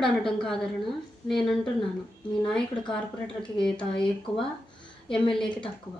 నాయకుడు అనటం కాదరణ నేను అంటున్నాను మీ నాయకుడు కార్పొరేటర్కి త- ఎక్కువ ఎమ్మెల్యేకి తక్కువ.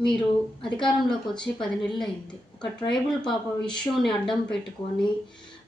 మీరు అధికారంలోకి వచ్చి పది నెలలు అయింది ఒక ట్రైబల్ పాప ఇష్యూని అడ్డం పెట్టుకొని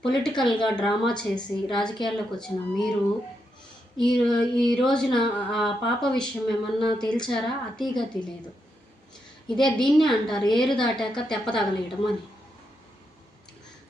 పొలిటికల్గా డ్రామా చేసి రాజకీయాల్లోకి వచ్చిన మీరు ఈ ఈ రోజున ఆ పాప విషయం ఏమన్నా తేల్చారా? అతిగా తెలియదు ఇదే దీన్నే అంటారు ఏరు దాటాక తెప్ప తగలేయడం అని.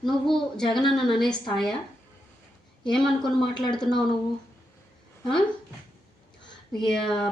నువ్వు జగనన్నను అనే స్థాయా? ఏమనుకొని మాట్లాడుతున్నావు నువ్వు?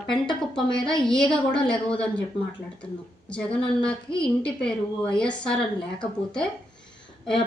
పెంట కుప్ప మీద ఈగ కూడా లెగవదని చెప్పి మాట్లాడుతున్నావు. జగన్ అన్నకి ఇంటి పేరు వైఎస్ఆర్ అని లేకపోతే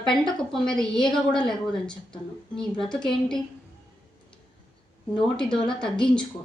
పెంట కుప్ప మీద ఈగ కూడా లెగవదని చెప్తున్నావు. నీ బ్రతుకేంటి? నోటి దోల తగ్గించుకో.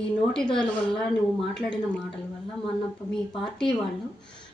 ఈ నోటి దోల వల్ల నువ్వు మాట్లాడిన మాటల వల్ల మన మీ పార్టీ వాళ్ళు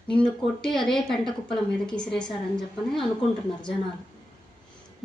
నిన్ను కొట్టి అదే పెంట కుప్పల మీదకి ఇసిరేశారని చెప్పని అనుకుంటున్నారు జనాలు.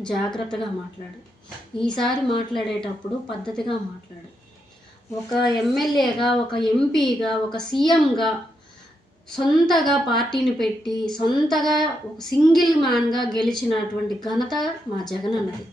జాగ్రత్తగా మాట్లాడు. ఈసారి మాట్లాడేటప్పుడు పద్ధతిగా మాట్లాడు. ఒక ఎమ్మెల్యేగా ఒక ఎంపీగా ఒక సీఎంగా సొంతగా పార్టీని పెట్టి సొంతగా ఒక సింగిల్ మ్యాన్గా గెలిచినటువంటి ఘనత మా జగన్ అన్నది.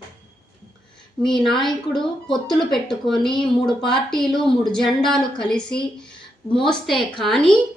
మీ నాయకుడు పొత్తులు పెట్టుకొని మూడు పార్టీలు మూడు జెండాలు కలిసి మోస్తే కానీ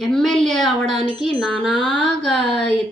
ఎమ్మెల్యే అవడానికి నానాగా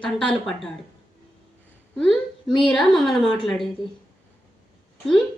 తంటాలు పడ్డాడు. మీరా మమ్మల్ని మాట్లాడేది?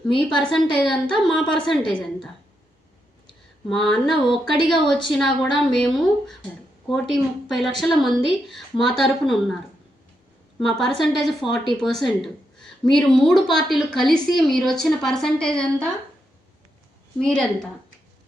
మీ పర్సంటేజ్ ఎంత మా పర్సంటేజ్ ఎంత? మా అన్న ఒక్కడిగా వచ్చినా కూడా మేము కోటి ముప్పై లక్షల మంది మా తరపున ఉన్నారు. మా పర్సంటేజ్ ఫార్టీ పర్సెంట్. మీరు మూడు పార్టీలు కలిసి మీరు వచ్చిన పర్సంటేజ్ ఎంత? మీరెంత?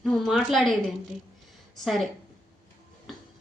నువ్వు మాట్లాడేదేంటి సరే.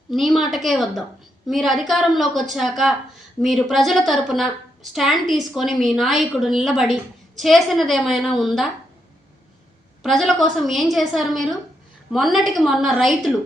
నీ మాటకే వద్దాం. మీరు అధికారంలోకి వచ్చాక మీరు ప్రజల తరపున స్టాండ్ తీసుకొని మీ నాయకుడు నిలబడి చేసినదేమైనా ఉందా? ప్రజల కోసం ఏం చేశారు మీరు? మొన్నటికి మొన్న రైతులు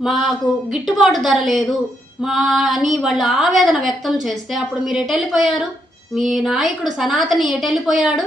మాకు గిట్టుబాటు ధర లేదు మా అని వాళ్ళు ఆవేదన వ్యక్తం చేస్తే అప్పుడు మీరు ఎటు వెళ్ళిపోయారు? మీ నాయకుడు సనాతని ఎటు వెళ్ళిపోయాడు?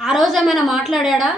ఆ రోజు ఏమైనా మాట్లాడా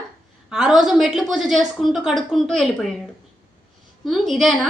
ఆ రోజు మెట్లు పూజ చేసుకుంటూ కడుక్కుంటూ వెళ్ళిపోయాడు. ఇదేనా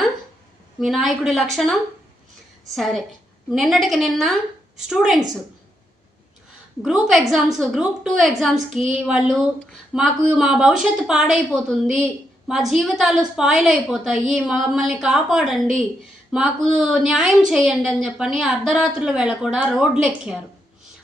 మీ నాయకుడి లక్షణం? సరే నిన్నటికి నిన్న students. Group exams group two ఎగ్జామ్స్కి వాళ్ళు మాకు మా భవిష్యత్తు పాడైపోతుంది మా జీవితాలు స్పాయిల్ అయిపోతాయి మమ్మల్ని కాపాడండి మాకు న్యాయం చేయండి అని చెప్పని అర్ధరాత్రుల వేళ కూడా రోడ్లు ఎక్కారు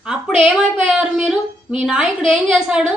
అప్పుడు ఏమైపోయారు మీరు? మీ నాయకుడు ఏం చేశాడు?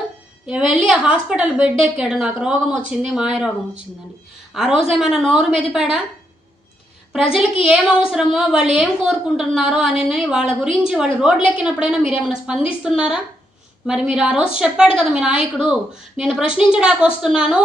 వెళ్ళి హాస్పిటల్ బెడ్ ఎక్కాడు నాకు రోగం వచ్చింది మాయ రోగం వచ్చిందని. ఆ రోజు ఏమైనా నోరు మెదిపాడా? ప్రజలకి ఏం అవసరమో వాళ్ళు ఏం కోరుకుంటున్నారో అని వాళ్ళ గురించి వాళ్ళు రోడ్లు ఎక్కినప్పుడైనా మీరు ఏమైనా స్పందిస్తున్నారా? మరి మీరు ఆ రోజు చెప్పాడు కదా మీ నాయకుడు నేను ప్రశ్నించడానికి వస్తున్నాను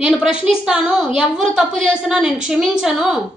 నేను ప్రశ్నిస్తాను ఎవరు తప్పు చేసినా నేను క్షమించను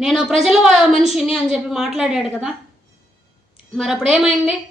నేను ప్రజల మనిషిని అని చెప్పి మాట్లాడాడు కదా. మరి అప్పుడు ఏమైంది?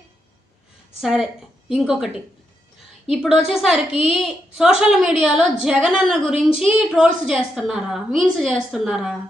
సరే ఇంకొకటి. ఇప్పుడు వచ్చేసరికి సోషల్ మీడియాలో జగనన్న గురించి ట్రోల్స్ చేస్తున్నారా మీన్స్ చేస్తున్నారా?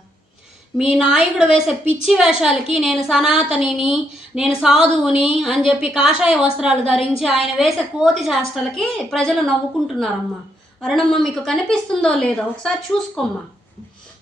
మీ నాయకుడు వేసే పిచ్చి వేషాలకి నేను సనాతనిని నేను సాధువుని అని చెప్పి కాషాయ వస్త్రాలు ధరించి ఆయన వేసే కోతి చేష్టలకి ప్రజలు నవ్వుకుంటున్నారమ్మా. అరుణమ్మ మీకు కనిపిస్తుందో లేదో ఒకసారి చూసుకోమ్మా.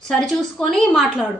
సరి చూసుకొని మాట్లాడు.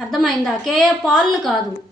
అర్థమైందా? కే. పాలు కాదు.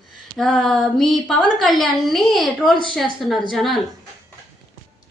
మీ పవన్ కళ్యాణ్ని ట్రోల్స్ చేస్తున్నారు జనాలు.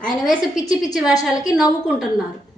ఆయన వేసే పిచ్చి పిచ్చి వేషాలకి నవ్వుకుంటున్నారు.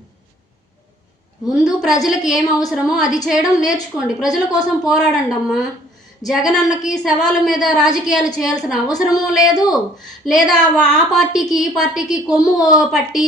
ముందు ప్రజలకు ఏం అవసరమో అది చేయడం నేర్చుకోండి. ప్రజల కోసం పోరాడండి అమ్మా జగనన్నకి శవాల మీద రాజకీయాలు చేయాల్సిన అవసరమూ లేదు. లేదా ఆ పార్టీకి ఈ పార్టీకి కొమ్ము పట్టి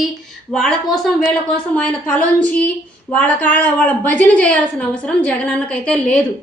వాళ్ళ కోసం వీళ్ళ కోసం ఆయన తలొంచి వాళ్ళ కాళ్ళ వాళ్ళ భజన చేయాల్సిన అవసరం జగనన్నకైతే లేదు.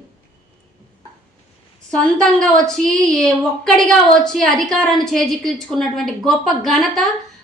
సొంతంగా వచ్చి ఏ ఒక్కడిగా వచ్చి అధికారాన్ని చేజిక్కించుకున్నటువంటి గొప్ప ఘనత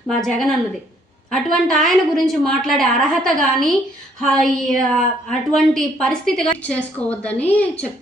మా జగన్ అన్నది. అటువంటి ఆయన గురించి మాట్లాడే అర్హత కానీ అటువంటి పరిస్థితిగా చేసుకోవద్దని చెప్